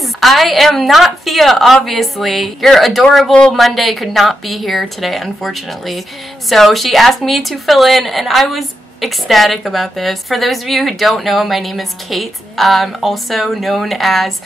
guys! I am not Thea, obviously. Your adorable Monday could not be here today, unfortunately. So she asked me to fill in, and I was ecstatic about this. For those of you who don't know, my name is Kate. I'm also known as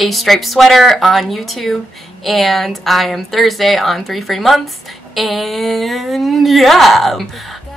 a striped sweater on YouTube, and I am Thursday on Three Free Months, and yeah.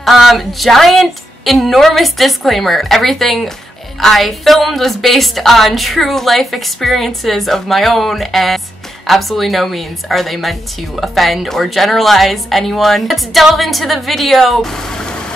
Um, giant, enormous disclaimer. Everything I filmed was based on true life experiences of my own and absolutely no means are they meant to offend or generalize anyone. Let's delve into the video.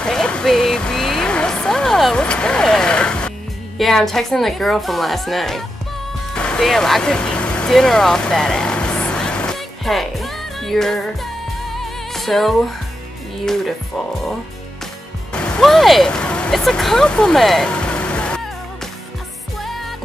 Hey baby, what's up? What's good? Yeah, I'm texting the girl from last night. Damn, I could eat dinner off that ass. Hey, you're so beautiful. What? It's a compliment.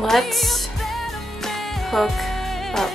Let's hook up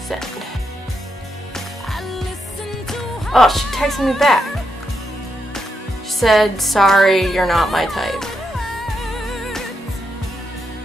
send. Oh, she texted me back. She said, sorry, you're not my type.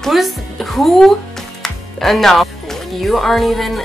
Who's, who? Uh, no, you aren't even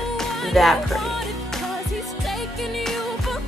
that pretty.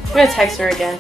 I'm gonna text her again.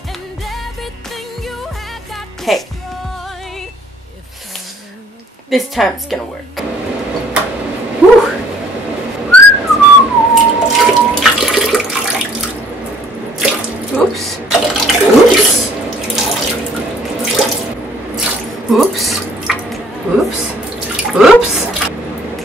Hey. This time it's gonna work. Oops. Oops. Oops. Oops. Oops.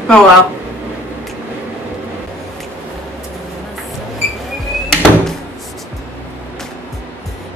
Oh well.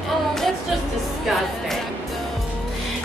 Oh, that's just disgusting.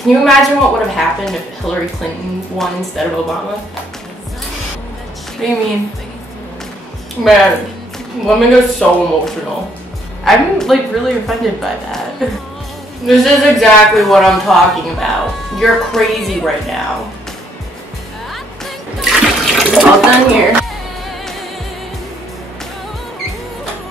Can you imagine what would have happened if Hillary Clinton won instead of Obama? What do you mean? Man, women are so emotional. I'm like really offended by that. This is exactly what I'm talking about. You're crazy right now. All done here.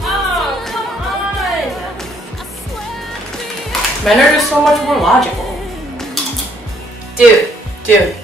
Oh, come! Men are just so much more logical. Dude, dude.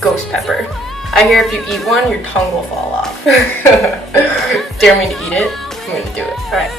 Ghost pepper. I hear if you eat one, your tongue will fall. Dare me to eat it? I'm gonna do it. Alright.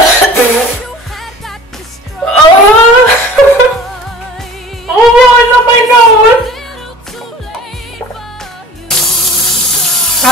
oh, oh, on my nose.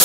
Ah.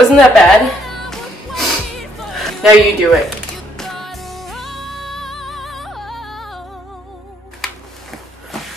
Wasn't that bad? Now you do it.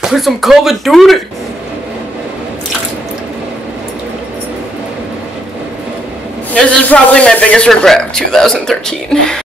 Play some Call of Duty! This is probably my biggest regret of 2013.